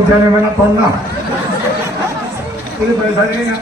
त्याने मला पडला तुला पैसा ना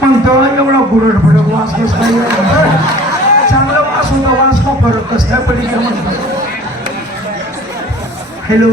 पण तेव्हा एवढा बुरट फडक वास कस काय चांगला वास होता वास का फरक? कस काय पडली का म्हणतो हॅलो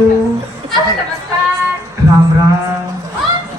राम राम.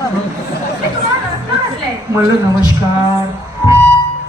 मी तुम्हाला नमस्कार म्हटलंय. म्हणलं नमस्कार.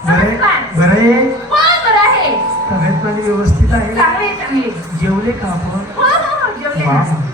बरे. बरे हो. तब्येत पाणी व्यवस्थित आहे. जेवले का आपण?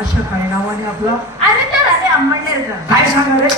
हो, हो, हो. तमाशा काय नावाने आपला? अरे तर अरे अंबळनेरकर. काय सांगा रे?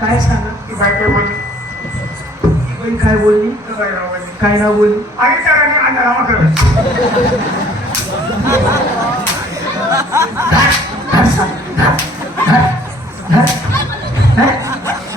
काय सांगा? ती बाई काय बोलली? ती बाई काय बोलली? ती बाई राव बोलली. काय ना बोलली? आणि त्या राणी अंधारामा करत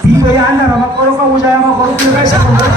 ती बाई आणणार मग करू का उजाया मग करू? तुला काय समजलं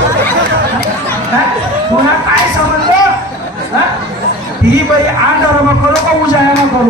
हा? तुला काय समजलं हा? ती बाई आणणार मग करू का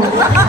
उजाया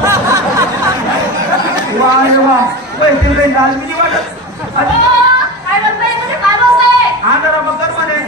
वा रे वा बाई ते काही वाटत काय बोलताय काय बोलताय? आणणार मग कर म्हणे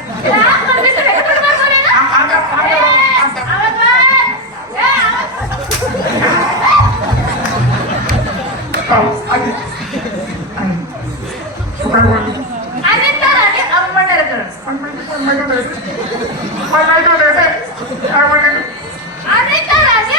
तर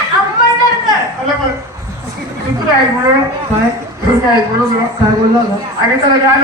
पण काय अरे अरे. काय अरे अरे काय? बोलू काय बोलला? आणि त्याला काय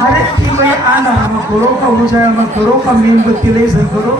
अरे ती बाई आणणार मग करू का उजाया मग करू का मेणबत्तीला सर करू.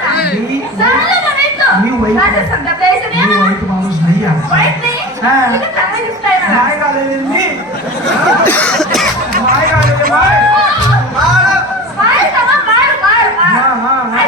काय मी वाईट- मी हं? वाईट माणूस नाही आहे? हा. माय घालेले मी. माय घालेले. हा, हा, हा.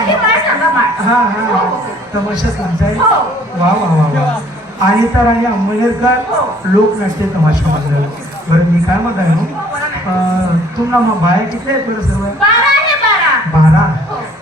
हा हा. तमाशा तुमचा हो. वा वा वा वा. आणि तर आणि अंबळनेरकर लोकनाट्य तमाशा म्हणलं बरं मी काय म्हणताय मग तुम्हाला मग बाया किती आहेत बरं सर्व? बारा आहे बारा. बारा?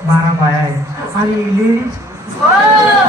बारा बाया आहेत. आणि लेडीज? आहे?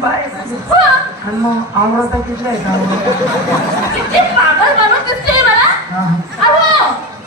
बाया. आणि मग आवडता किती. हा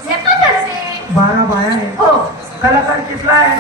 हे झालं ते? बारा बाया आहेत हो. कलाकार कितला आहे?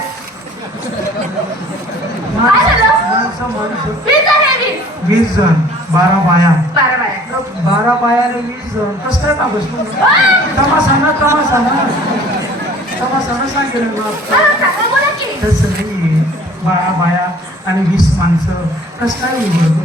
माणसं माणसं वीस आहे जण बारा बाया बारा बाया. बारा बायाने वीस जण कसं काय का बसतो अ, तमाशा ना तमाशा ना तमाशा ना सांगेल ना मला सांगा बोला की. तसं नाही बारा बाया आणि वीस माणसं. कसं काय उघडतो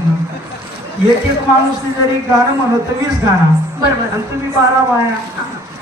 एक एक माणूस जरी गाणं म्हणत तर वीस गाणं. बरोबर. आणि तुम्ही बारा बाया.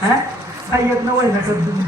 हा? काय येत नव्हे ना तर तुम्ही?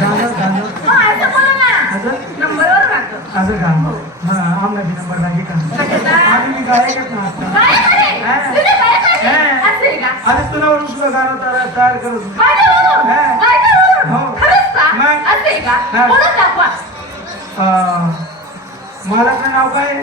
गाणं गाणं. मग असं बोला ना. असं? गाणं हा. आमना बी नंबर लागेल का? कशाचा? आणि मी गायक आहेत ना? हा. हा. अरे तुला गाणं तयार तयार करत होतो. माझ्यावरून? हा. माझ्यावरून? हो. खरंच का? मग? असं आहे का? हा. बोलून दाखवा. अं, मालकचं नाव काय आहे?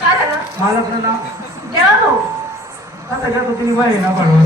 काय झालं? मालकचं नाव देवा भाऊ. आता घ्या तो तुम्ही बाई ना पाडवा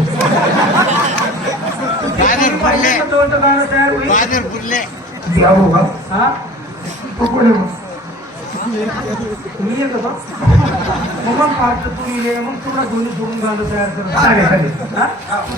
गाणं तयार होईल फुलले का हा तू पुढे. तुम्ही येत होता मग मग पार्ट तुम्ही ये मग तुला दोन्ही सोडून गाणं तयार चालेल, करत चालेल. हा?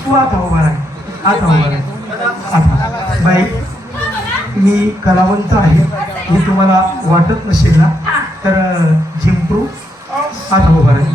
तू आता उभा राह आता उभा राह आता बाई मी कलावंत आहे. हे तुम्हाला वाटत नसेल ना? तर जिंपरू आता उभा राह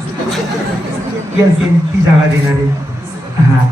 ती जागा देणार. आहे हां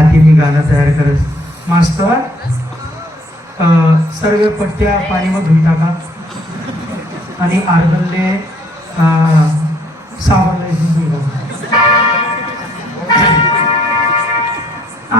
आधी मी गाणं तयार करत. मास्तर सर्व पट्ट्या पाणीमध्ये धुई टाका. आणि आर्गनले सावरले धुई टाका.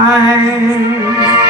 आहे.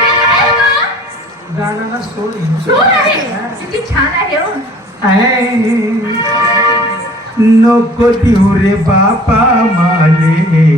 गाणं नसतो सूर आहे. किती छान आहे हो. नको देऊ रे बापा माले.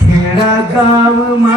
खेडा गाव मा.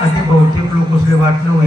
असे बहुतेक लोक असले वाटलं होय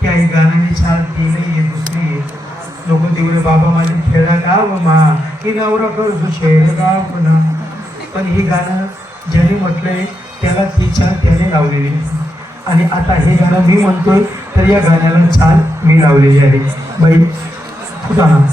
की आई गाण्याने छान केलं ये दुसरी. लोक देऊ रे बाबा माझे खेडा गाव मा. ही नवरा करतो शेड गाव पुन्हा. पण हे गाणं ज्याने म्हटलंय त्याला ती छान त्याने लावलेली. आणि आता हे गाणं मी म्हणतोय तर या गाण्याला छान मी लावलेली आहे. बाई गाणं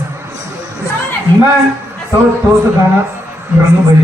मग तो तोच गाणं रंगभरी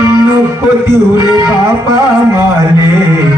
नको देऊ रे बाबा माले.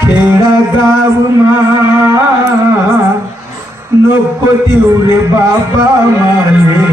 खेडा गाव मा नको देऊ रे बाबा माले.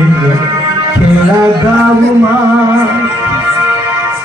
खेळा गाव मा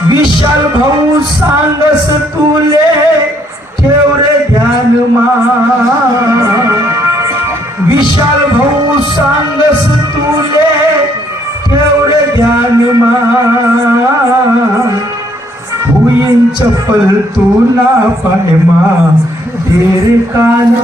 विशाल भाऊ सांगस तुले ठेव रे ध्यान मा. विशाल भाऊ सांगस तुले ठेव रे ध्यान मा. होईन चप्पल तू ना पाय मा तेरे कान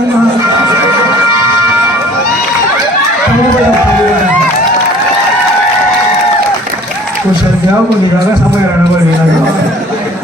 मा कुशल घ्या कोणी रागा समय राहणार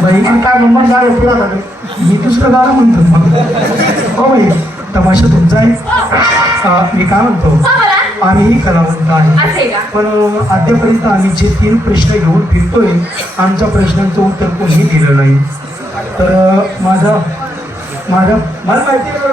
बाई काय नंबर झाले तुला झाले मी दुसरं गाणं म्हणतो मग. हो बाई तमाशा तुमचा आहे. मी काय म्हणतो? हो बोला. आम्ही कलावंत आहे. पण अं, अद्यापर्यंत आम्ही जे तीन प्रश्न घेऊन फिरतोय आमच्या प्रश्नांचं उत्तर कोणी दिलं नाही. तर माझा माझा मला माहिती बरं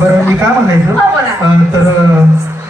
पण मी काय म्हणायचं? हो, तर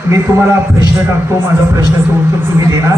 मी तुम्हाला प्रश्न टाकतो. माझ्या प्रश्नाचं उत्तर तुम्ही देणार.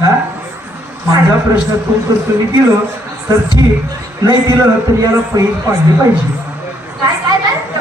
आहे हा माझ्या प्रश्नाचं उत्तर तुम्ही दिलं तर ठीक. नाही दिलं तर याला पैज पाडली पाहिजे.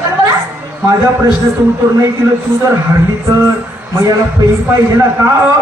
बोला. माझ्या प्रश्नाचं उत्तर नाही दिलं तू जर हारली तर मग याला पैज पाहिजे ना का?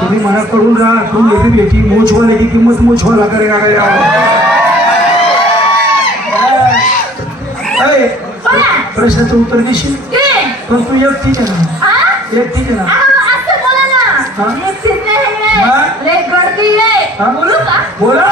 तुम्ही मनाकडून राहा तू येते बेटी मोछवाल्याची किंमत मोछवाला करे का काय प्रश्नाचं उत्तर देशील? पण तू एकटीच आहे ना. हा? एकटीच आहे ना. बोला ना बोला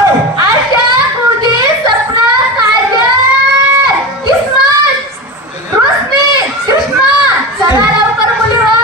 आशा पूजी सपना काजल किस्मत रोशनी कृष्णा चला लवकर बोलू रो.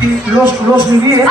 ती लोस लोस निघी आहे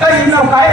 काय नाव काय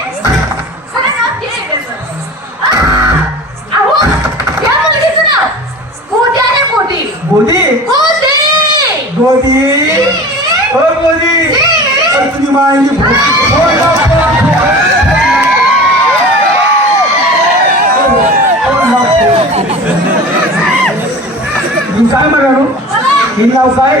ही नाव काय?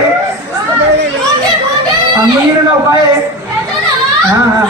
अंगणीचं नाव काय? हा, हा.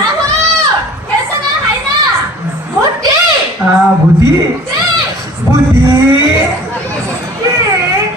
हा बुद्धी?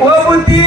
ओ बुद्धी.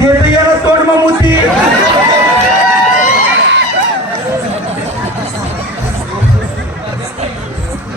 देते याला तोड मग बुद्धी.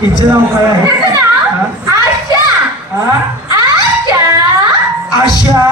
हिचं नाव काय आहे? आशा.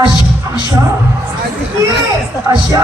अशा आशा अशा? आशा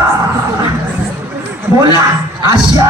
बोला. आशा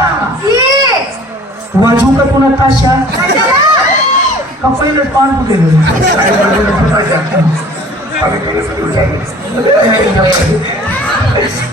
वाजू का पुन्हा ताशा? का पान कुठे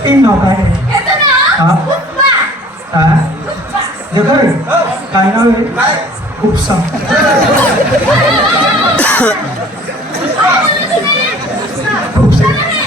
तीन नाव काय? हा? जगर काय नाव आहे? खूप सा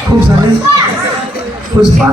खूप झाले. पुष्पा.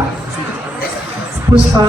पुष्पा.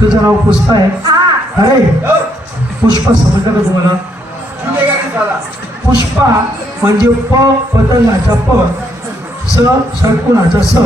तुझं नाव पुष्पा आहे? अरे पुष्पा समजलं का तुम्हाला? पुष्पा म्हणजे प पतंगाचा प स षटकुणाचा स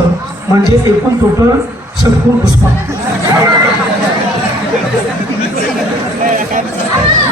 म्हणजे एकूण टोटल षटकुण पुष्पा.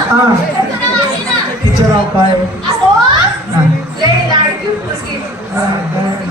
हा. तिचं नाव काय?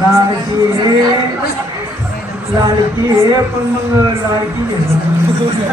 लाडकी हे लाडकी हे पण मग लाडकी